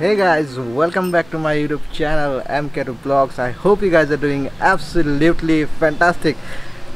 Hey guys, welcome back to my YouTube channel MK2 Vlogs. I hope you guys are doing absolutely fantastic.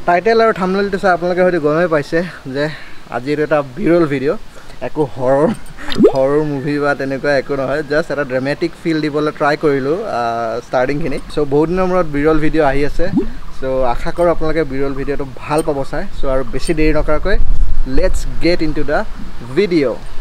Title আৰু থামনেলটো চাই আপোনালোকে হয়তো গমেই পাইছে যে আজি এইটো এটা বিৰল ভিডিঅ' একো হৰৰ হৰৰ মুভি বা তেনেকুৱা একো নহয় জাষ্ট এটা ড্ৰামেটিক ফিল দিবলৈ ট্ৰাই কৰিলোঁ ষ্টাৰ্টিংখিনি চ' বহুত দিনৰ মূৰত বিৰল ভিডিঅ' আহি আছে চ' আশা কৰোঁ আপোনালোকে বিৰল ভিডিঅ'টো ভাল পাব চাই চ' আৰু বেছি দেৰি নকৰাকৈ let's get in to the'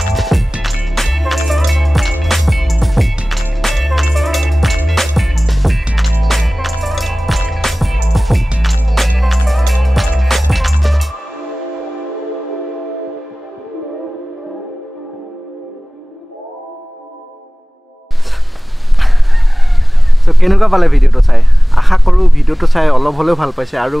video' কেনেকুৱা পালে ভিডিঅ'টো চাই? আশা কৰোঁ ভিডিঅ'টো চাই অলপ হ'লেও ভাল পাইছে আৰু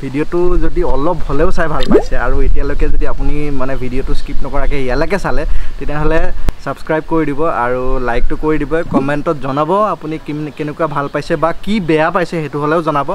ভিডিঅ'টো যদি অলপ হ'লেও চাই ভাল পাইছে আৰু এতিয়ালৈকে যদি আপুনি মানে ভিডিঅ'টো স্কিপ নকৰাকৈ ইয়ালৈকে চালে তেতিয়াহ'লে ছাবস্ক্ৰাইব কৰি দিব আৰু লাইকটো কৰি দিব কমেণ্টত জনাব আপুনি কি কেনেকুৱা ভাল পাইছে বা কি বেয়া পাইছে সেইটো হ'লেও জনাব।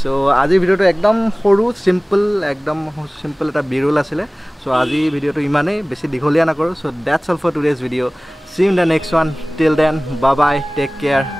চ' আজিৰ ভিডিঅ'টো একদম সৰু চিম্পল একদম চিম্পল এটা বিৰুল আছিলে। চ' আজি ভিডিঅ'টো ইমানেই বেছি দীঘলীয়া নকৰোঁ। So' that's all for today's video' see in the next one till then bye bye take care